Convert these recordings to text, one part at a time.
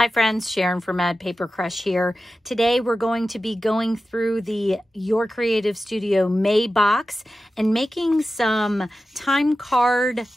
Hi friends, Sharon from Mad Paper Crush here. Today we're going to be going through the Your Creative Studio May box and making some time card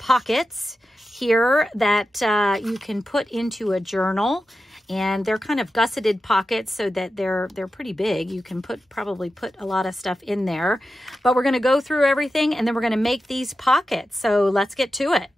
pockets here that uh, you can put into a journal and they're kind of gusseted pockets so that they're they're pretty big. You can put probably put a lot of stuff in there. But we're going to go through everything and then we're going to make these pockets. So let's get to it.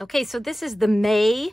Okay, so this is the May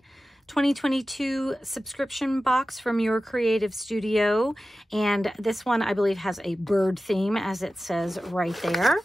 2022 subscription box from your creative studio. And this one, I believe, has a bird theme, as it says right there.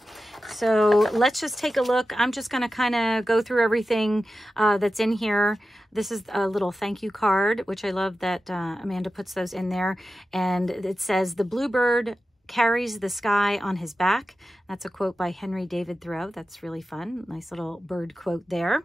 So let's just take a look. I'm just going to kind of go through everything uh, that's in here. This is a little thank you card, which I love that uh, Amanda puts those in there. And it says, the bluebird carries the sky on his back. That's a quote by Henry David Thoreau. That's really fun. Nice little bird quote there.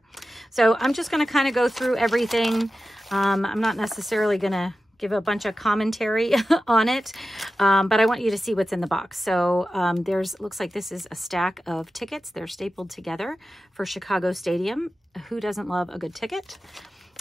So I'm just going to kind of go through everything. Um, I'm not necessarily going to give a bunch of commentary on it, um, but I want you to see what's in the box. So um, there's, looks like this is a stack of tickets. They're stapled together for Chicago Stadium. Who doesn't love a good ticket?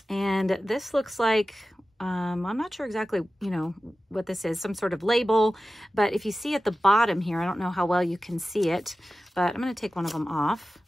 And this looks like um, I'm not sure exactly, you know, what this is, some sort of label, but if you see at the bottom here, I don't know how well you can see it, but I'm going to take one of them off.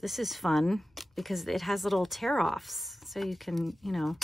This is fun because it has little tear-offs, so you can, you know,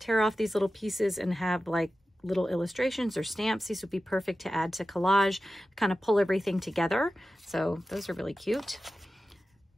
tear off these little pieces and have like little illustrations or stamps. These would be perfect to add to collage, kind of pull everything together. So those are really cute.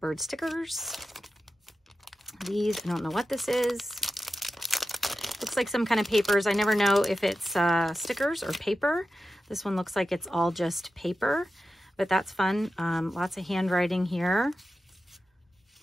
Bird stickers. These, I don't know what this is. Looks like some kind of papers. I never know if it's uh, stickers or paper. This one looks like it's all just paper, but that's fun. Um, lots of handwriting here.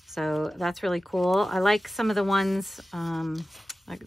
So that's really cool. I like some of the ones, um, like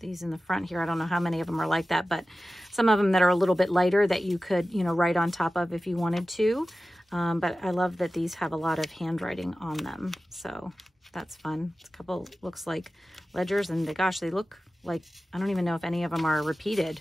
these in the front here. I don't know how many of them are like that, but some of them that are a little bit lighter that you could, you know, write on top of if you wanted to. Um, but I love that these have a lot of handwriting on them. So that's fun. It's a couple looks like ledgers and they, gosh, they look like, I don't even know if any of them are repeated.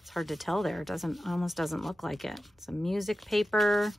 It's hard to tell there. It doesn't, almost doesn't look like it. Some music paper.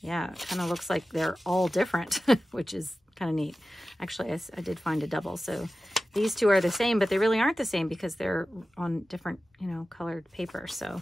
Yeah, it kind of looks like they're all different, which is kind of neat. Actually, I, I did find a double. So these two are the same, but they really aren't the same because they're on different, you know, colored paper. So,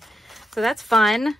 so that's fun.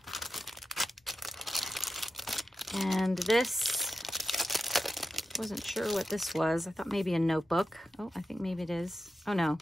And this wasn't sure what this was. I thought maybe a notebook. Oh, I think maybe it is. Oh, no.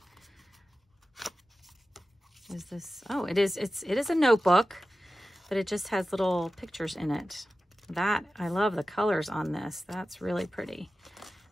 Is this? Oh, it is. It's, it is a notebook, but it just has little pictures in it. That, I love the colors on this. That's really pretty.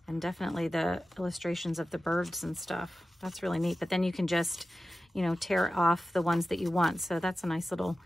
And definitely the illustrations of the birds and stuff. That's really neat. But then you can just, you know, tear off the ones that you want. So that's a nice little,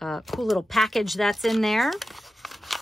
uh, cool little package that's in there.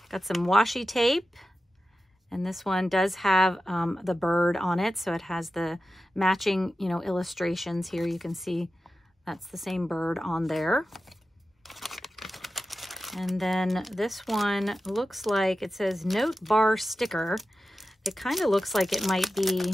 Got some washi tape. And this one does have um, the bird on it. So it has the matching, you know, illustrations here. You can see that's the same bird on there. And then this one looks like it says note bar sticker. It kind of looks like it might be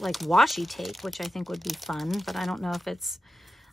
like washi tape, which I think would be fun, but I don't know if it's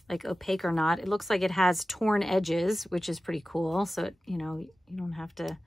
like opaque or not. It looks like it has torn edges, which is pretty cool. So, it, you know, you don't have to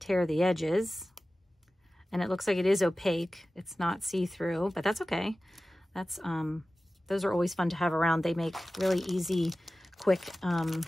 tear the edges and it looks like it is opaque. It's not see-through, but that's okay. That's um, Those are always fun to have around. They make really easy, quick um,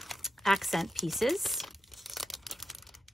accent pieces.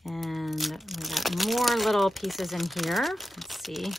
And we got more little pieces in here. Let's see.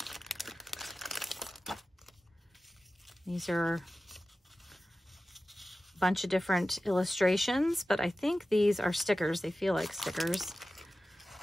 These are a bunch of different illustrations, but I think these are stickers. They feel like stickers.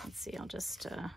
Let's see, I'll just uh,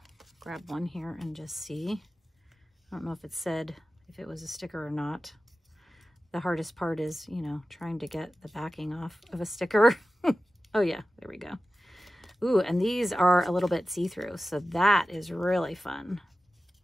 grab one here and just see. I don't know if it said if it was a sticker or not. The hardest part is, you know, trying to get the backing off of a sticker. oh yeah, there we go. Ooh, and these are a little bit see-through, so that is really fun.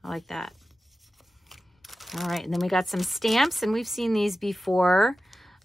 I like that. All right, and then we got some stamps, and we've seen these before,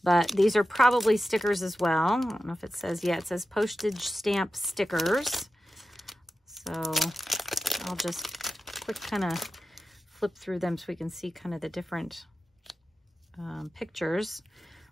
but these are probably stickers as well. I don't know if it says, yeah, it says postage stamp stickers. So I'll just quick kind of flip through them so we can see kind of the different um, pictures.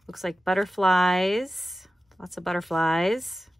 Looks like butterflies, lots of butterflies.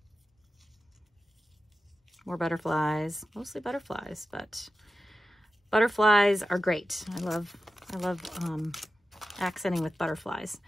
More butterflies, mostly butterflies, but butterflies are great. I love I love um, accenting with butterflies.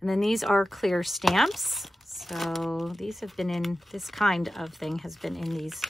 And then these are clear stamps. So these have been in, this kind of thing has been in these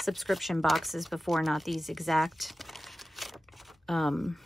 subscription boxes before, not these exact um,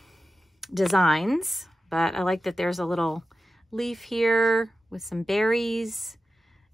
designs. But I like that there's a little leaf here with some berries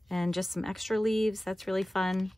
and just some extra leaves. That's really fun.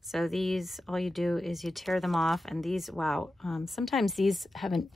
So these, all you do is you tear them off and these, wow, um, sometimes these haven't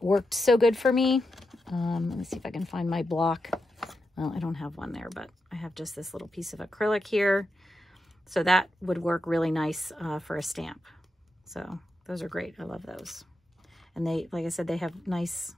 worked so good for me. Um, let me see if I can find my block. Well, I don't have one there, but I have just this little piece of acrylic here. So that would work really nice uh, for a stamp. So those are great. I love those. And they, like I said, they have nice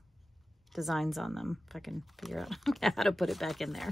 designs on them. If I can figure out how to put it back in there.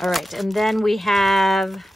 All right, and then we have,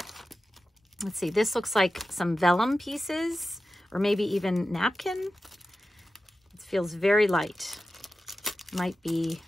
let's see, this looks like some vellum pieces or maybe even napkin. It feels very light. Might be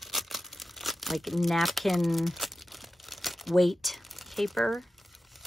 like napkin weight paper.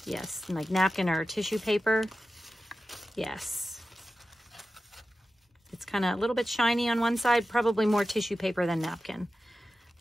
Yes, like napkin or tissue paper. Yes. It's kind of a little bit shiny on one side, probably more tissue paper than napkin.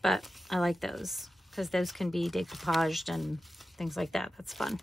But I like those because those can be decoupaged and things like that. That's fun.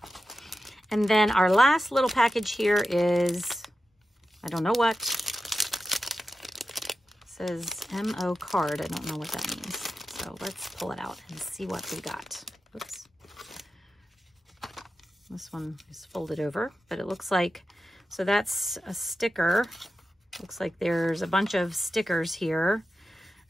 And then our last little package here is, I don't know what. It says MO card. I don't know what that means. So let's pull it out and see what we got. Oops. This one is folded over, but it looks like, so that's a sticker. Looks like there's a bunch of stickers here.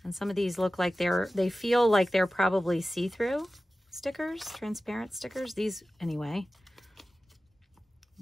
And some of these look like they're, they feel like they're probably see-through stickers, transparent stickers. These, anyway.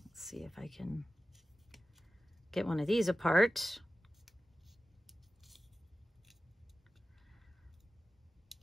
Let's see if I can get one of these apart.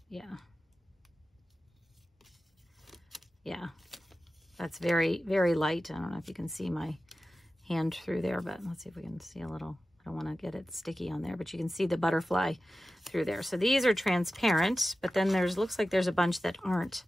Yeah. Yeah, that's very, very light. I don't know if you can see my hand through there, but let's see if we can see a little. I don't want to get it sticky on there, but you can see the butterfly through there. So these are transparent, but then there's looks like there's a bunch that aren't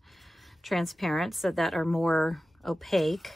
transparent, so that are more opaque.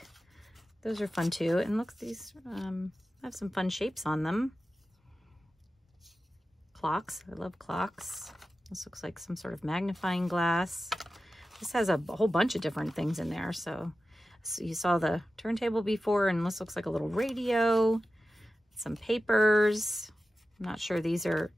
Those are fun too. And look, these um, have some fun shapes on them. Clocks. I love clocks. This looks like some sort of magnifying glass. This has a whole bunch of different things in there. So, so you saw the turntable before, and this looks like a little radio, some papers. I'm not sure these are,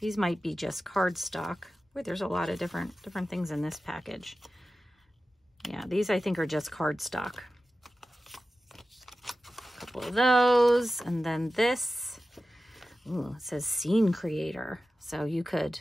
these might be just cardstock. Wait, there's a lot of different different things in this package. Yeah, these I think are just cardstock. A couple of those, and then this. Ooh, it says scene creator. So you could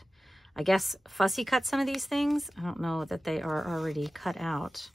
I guess fussy cut some of these things. I don't know that they are already cut out.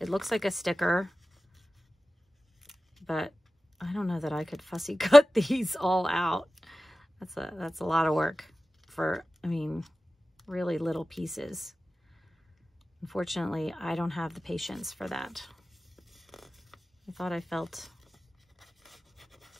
It looks like a sticker, but I don't know that I could fussy cut these all out. That's a, that's a lot of work for, I mean, really little pieces. Unfortunately, I don't have the patience for that. I thought I felt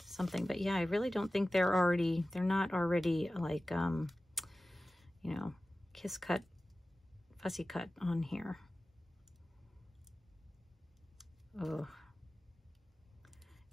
something, but yeah, I really don't think they're already, they're not already like, um, you know, kiss cut, fussy cut on here. Oh,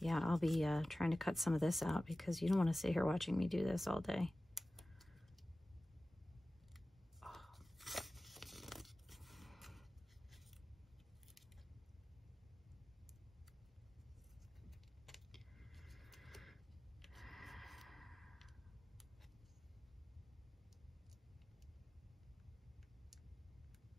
yeah, I'll be uh, trying to cut some of this out because you don't want to sit here watching me do this all day.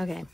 Okay.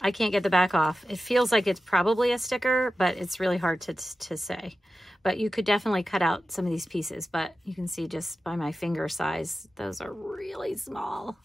I can't get the back off. It feels like it's probably a sticker, but it's really hard to, to say. But you could definitely cut out some of these pieces, but you can see just by my finger size, those are really small.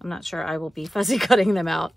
I'm not sure I will be fussy cutting them out.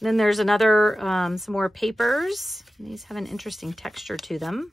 And then there's another, um, some more papers. These have an interesting texture to them,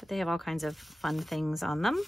but they have all kinds of fun things on them.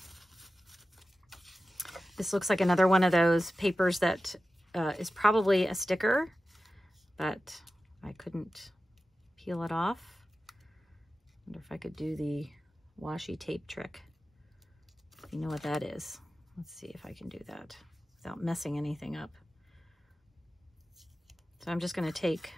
This looks like another one of those papers that uh, is probably a sticker, but I couldn't peel it off. wonder if I could do the washi tape trick. You know what that is. Let's see if I can do that without messing anything up. So I'm just going to take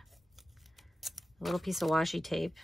a little piece of washi tape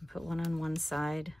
and put one on one side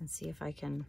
and see if I can,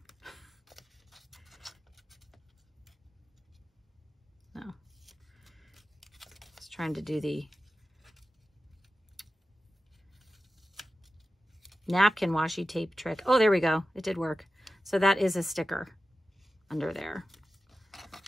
no. Just trying to do the napkin washi tape trick. Oh, there we go. It did work. So that is a sticker under there.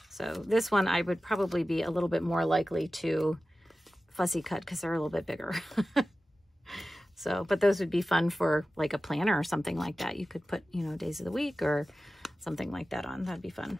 So this one I would probably be a little bit more likely to fussy cut because they're a little bit bigger. so, but those would be fun for like a planner or something like that. You could put, you know, days of the week or something like that on. That'd be fun.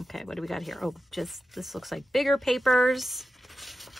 Okay, what do we got here? Oh, just this looks like bigger papers.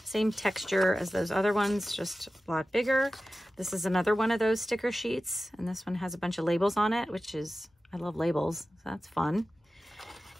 Same texture as those other ones, just a lot bigger. This is another one of those sticker sheets, and this one has a bunch of labels on it, which is, I love labels, so that's fun.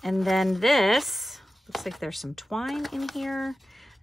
And then this, looks like there's some twine in here.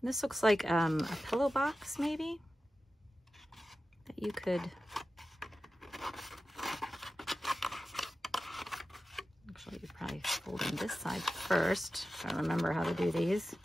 And this looks like um, a pillow box, maybe, that you could Actually, you probably fold in this side first. I remember how to do these.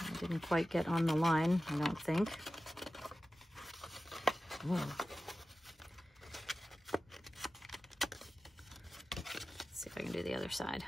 I didn't quite get on the line, I don't think. Let's see if I can do the other side.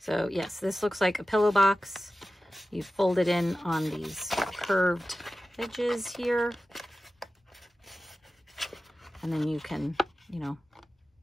So yes, this looks like a pillow box. You fold it in on these curved edges here. And then you can, you know,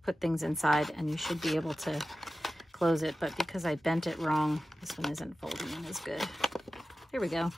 put things inside and you should be able to close it, but because I bent it wrong, this one isn't folding in as good. Here we go.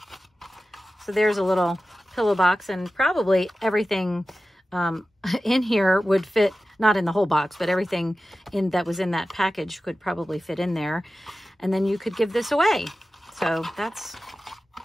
So there's a little pillow box and probably everything um, in here would fit, not in the whole box, but everything in that was in that package could probably fit in there. And then you could give this away. So that's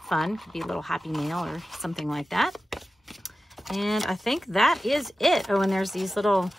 fun. Could be a little happy mail or something like that. And I think that is it. Oh, and there's these little,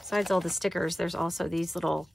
besides all the stickers, there's also these little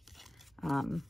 um,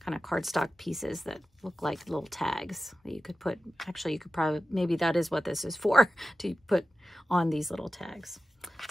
kind of cardstock pieces that look like little tags that you could put. Actually, you could probably, maybe that is what this is for, to put on these little tags.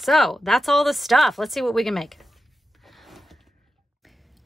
So that's all the stuff. Let's see what we can make.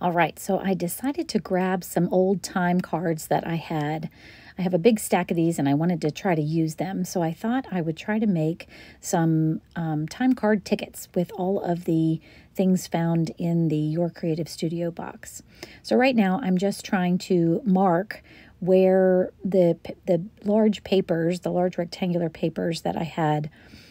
All right, so I decided to grab some old time cards that I had. I have a big stack of these and I wanted to try to use them. So I thought I would try to make some um, time card tickets with all of the things found in the Your Creative Studio box. So right now I'm just trying to mark where the, the large papers, the large rectangular papers that I had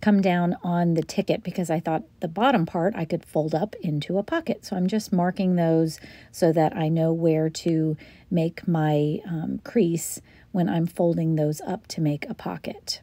come down on the ticket because I thought the bottom part I could fold up into a pocket. So I'm just marking those so that I know where to make my um, crease when I'm folding those up to make a pocket.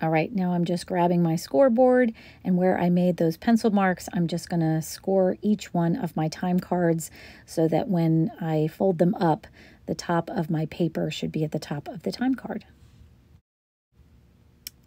All right, now I'm just grabbing my scoreboard and where I made those pencil marks, I'm just gonna score each one of my time cards so that when I fold them up, the top of my paper should be at the top of the time card.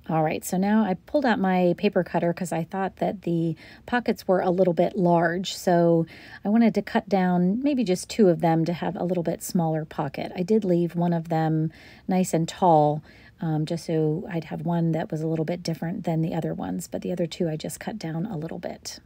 All right, so now I pulled out my paper cutter because I thought that the pockets were a little bit large. So I wanted to cut down maybe just two of them to have a little bit smaller pocket. I did leave one of them nice and tall um, just so I'd have one that was a little bit different than the other ones, but the other two I just cut down a little bit.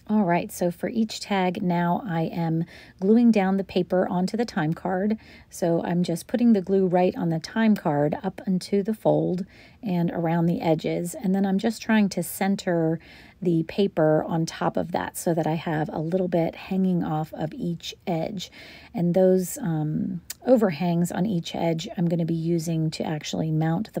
All right, so for each tag now I am gluing down the paper onto the time card. So I'm just putting the glue right on the time card up into the fold and around the edges. And then I'm just trying to center the paper on top of that so that I have a little bit hanging off of each edge. And those um, overhangs on each edge I'm going to be using to actually mount the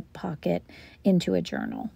pocket into a journal.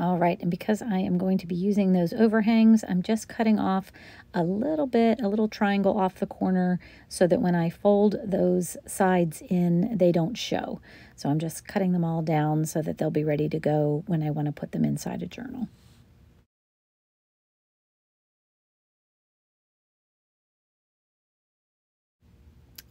All right, and because I am going to be using those overhangs, I'm just cutting off a little bit, a little triangle off the corner so that when I fold those sides in, they don't show. So I'm just cutting them all down so that they'll be ready to go when I want to put them inside a journal.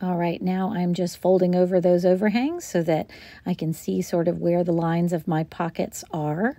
All right, now I'm just folding over those overhangs so that I can see sort of where the lines of my pockets are.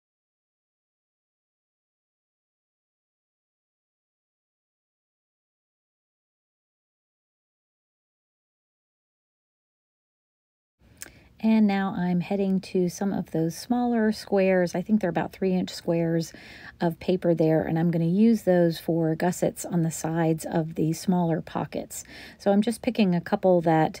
And now I'm heading to some of those smaller squares. I think they're about three inch squares of paper there. And I'm going to use those for gussets on the sides of the smaller pockets. So I'm just picking a couple that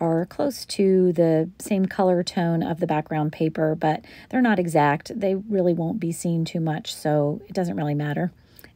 are close to the same color tone of the background paper, but they're not exact. They really won't be seen too much, so it doesn't really matter.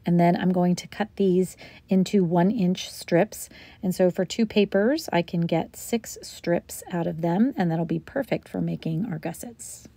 And then I'm going to cut these into one inch strips. And so for two papers, I can get six strips out of them, and that'll be perfect for making our gussets.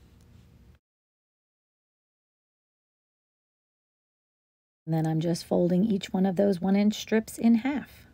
And then I'm just folding each one of those one inch strips in half.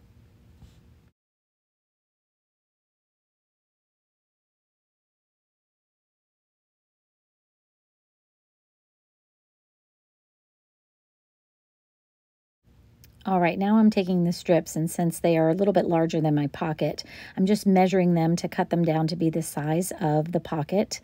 All right, now I'm taking the strips, and since they are a little bit larger than my pocket, I'm just measuring them to cut them down to be the size of the pocket.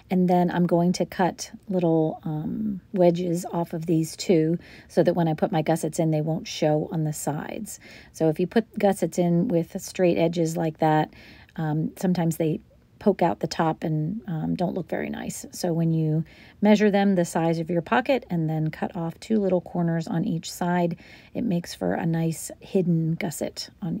And then I'm going to cut little um, wedges off of these two so that when I put my gussets in, they won't show on the sides. So if you put gussets in with straight edges like that, um, sometimes they poke out the top and um, don't look very nice. So when you measure them the size of your pocket and then cut off two little corners on each side, it makes for a nice hidden gusset on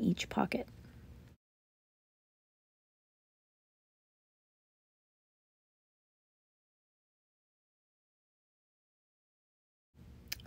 each pocket.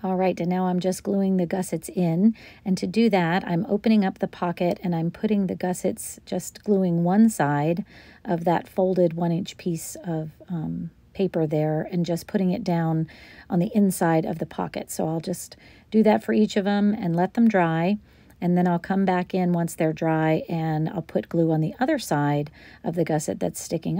All right, and now I'm just gluing the gussets in. And to do that, I'm opening up the pocket and I'm putting the gussets, just gluing one side of that folded one inch piece of um, paper there and just putting it down on the inside of the pocket. So I'll just do that for each of them and let them dry. And then I'll come back in once they're dry and I'll put glue on the other side of the gusset that's sticking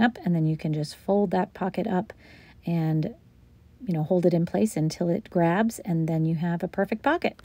up. And then you can just fold that pocket up and you know, hold it in place until it grabs, and then you have a perfect pocket.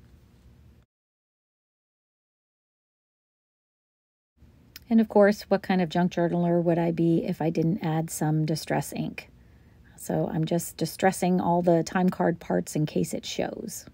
And of course, what kind of junk journaler would I be if I didn't add some distress ink? So I'm just distressing all the time card parts in case it shows.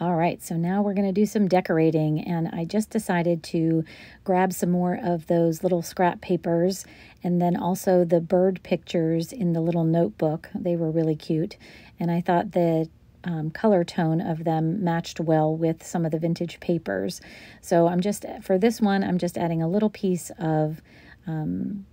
All right, so now we're going to do some decorating, and I just decided to grab some more of those little scrap papers and then also the bird pictures in the little notebook. They were really cute, and I thought the um, color tone of them matched well with some of the vintage papers. So I'm just, for this one, I'm just adding a little piece of, um,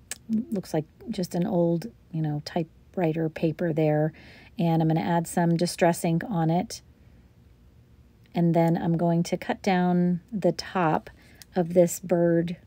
looks like just an old, you know, typewriter paper there, and I'm going to add some distress ink on it and then I'm going to cut down the top of this bird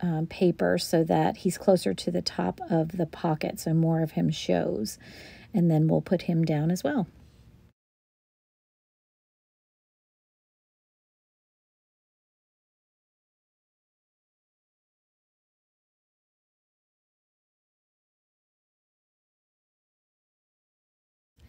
um, paper so that he's closer to the top of the pocket so more of him shows. And then we'll put him down as well.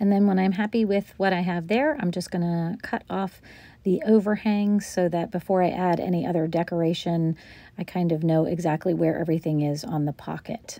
And then when I'm happy with what I have there, I'm just going to cut off the overhang so that before I add any other decoration, I kind of know exactly where everything is on the pocket.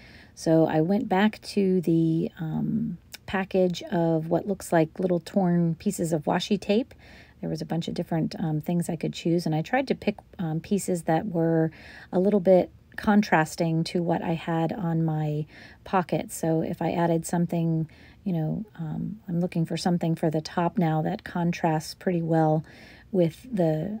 So I went back to the um, package of what looks like little torn pieces of washi tape. There was a bunch of different um, things I could choose, and I tried to pick um, pieces that were a little bit contrasting to what I had on my pocket. So if I added something you know, um, I'm looking for something for the top now that contrasts pretty well with the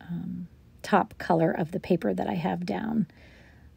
um, top color of the paper that I have down.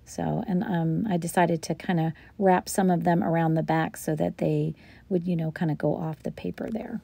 So, and um, I decided to kind of wrap some of them around the back so that they would, you know, kind of go off the paper there.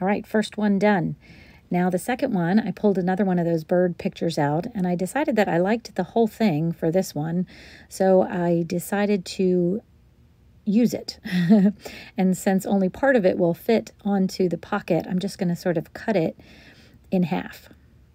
All right, first one done. Now the second one, I pulled another one of those bird pictures out and I decided that I liked the whole thing for this one. So I decided to use it. and since only part of it will fit onto the pocket, I'm just going to sort of cut it in half.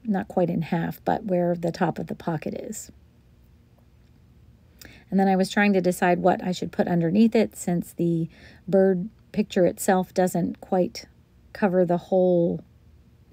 Not quite in half, but where the top of the pocket is. And then I was trying to decide what I should put underneath it since the bird picture itself doesn't quite cover the whole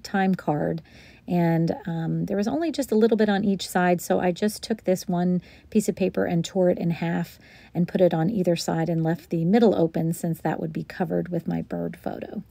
time card and um, there was only just a little bit on each side so I just took this one piece of paper and tore it in half and put it on either side and left the middle open since that would be covered with my bird photo.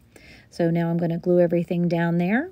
So now I'm going to glue everything down there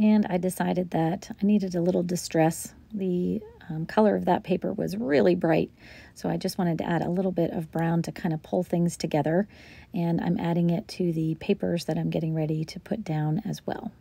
And I decided that I needed a little distress. The um, color of that paper was really bright, so I just wanted to add a little bit of brown to kind of pull things together. And I'm adding it to the papers that I'm getting ready to put down as well.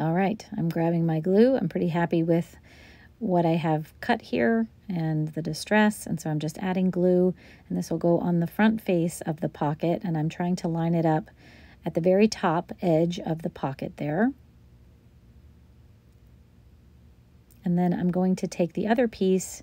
All right, I'm grabbing my glue. I'm pretty happy with what I have cut here and the distress, and so I'm just adding glue, and this will go on the front face of the pocket, and I'm trying to line it up at the very top edge of the pocket there. And then I'm going to take the other piece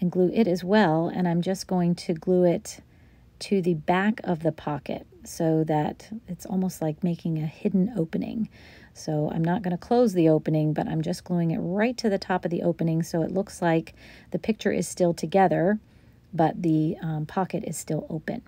and glue it as well, and I'm just going to glue it to the back of the pocket so that it's almost like making a hidden opening. So I'm not going to close the opening, but I'm just gluing it right to the top of the opening so it looks like the picture is still together, but the um, pocket is still open.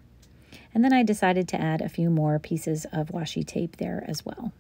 And then I decided to add a few more pieces of washi tape there as well.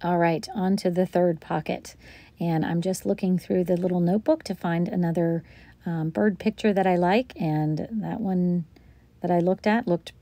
All right, on to the third pocket. And I'm just looking through the little notebook to find another um, bird picture that I like. And that one that I looked at looked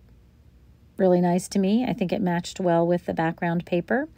really nice to me. I think it matched well with the background paper.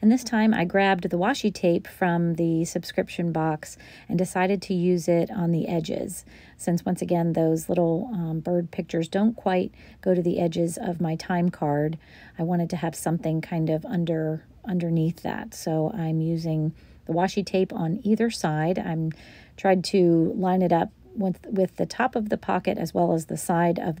And this time I grabbed the washi tape from the subscription box and decided to use it on the edges. Since once again, those little um, bird pictures don't quite go to the edges of my time card, I wanted to have something kind of under underneath that. So I'm using the washi tape on either side. I'm tried to line it up with, with the top of the pocket as well as the side of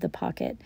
the pocket.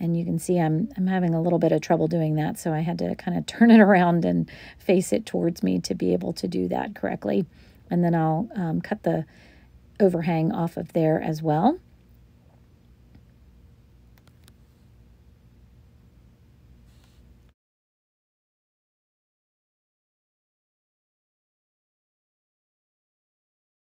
And you can see I'm, I'm having a little bit of trouble doing that, so I had to kind of turn it around and face it towards me to be able to do that correctly. And then I'll um, cut the overhang off of there as well.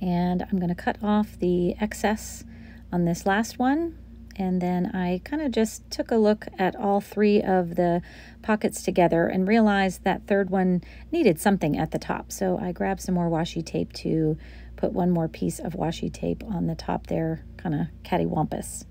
And I'm going to cut off the excess on this last one. And then I kind of just took a look at all three of the pockets together and realized that third one needed something at the top. So I grabbed some more washi tape to put one more piece of washi tape on the top there kind of cattywampus.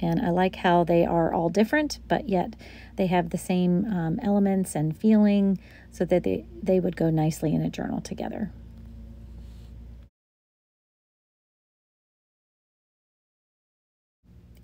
And I like how they are all different but yet they have the same um, elements and feeling so that they, they would go nicely in a journal together.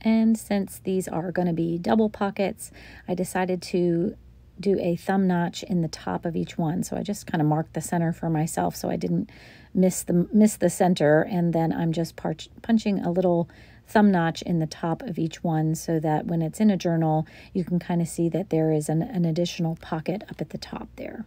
And since these are going to be double pockets, I decided to do a thumb notch in the top of each one. So I just kind of marked the center for myself so I didn't miss the miss the center and then I'm just punching a little thumb notch in the top of each one so that when it's in a journal you can kind of see that there is an, an additional pocket up at the top there.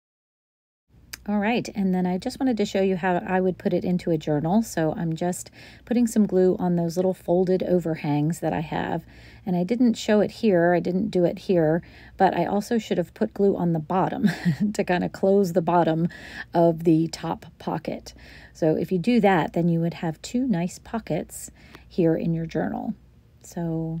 All right, and then I just wanted to show you how I would put it into a journal. So I'm just putting some glue on those little folded overhangs that I have. And I didn't show it here, I didn't do it here, but I also should have put glue on the bottom to kind of close the bottom of the top pocket. So if you do that, then you would have two nice pockets here in your journal. So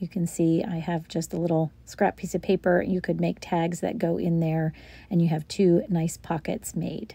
you can see I have just a little scrap piece of paper. You could make tags that go in there and you have two nice pockets made.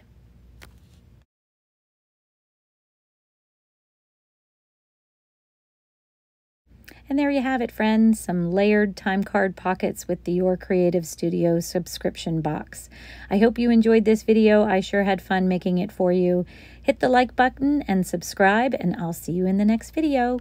And there you have it, friends, some layered time card pockets with the Your Creative Studio subscription box. I hope you enjoyed this video. I sure had fun making it for you. Hit the like button and subscribe, and I'll see you in the next video.